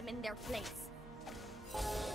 Them in their place.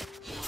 Yeah.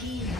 Team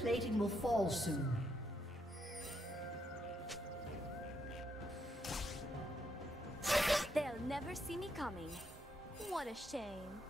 plating will fall soon. They'll never see me coming. What a shame.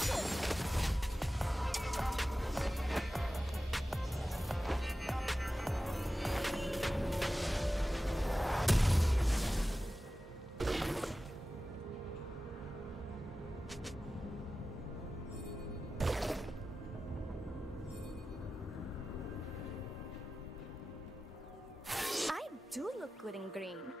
Good in green.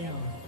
Kill.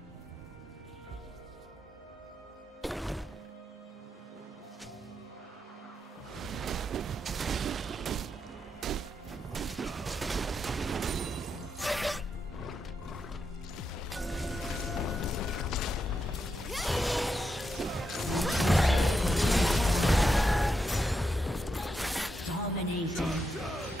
easy.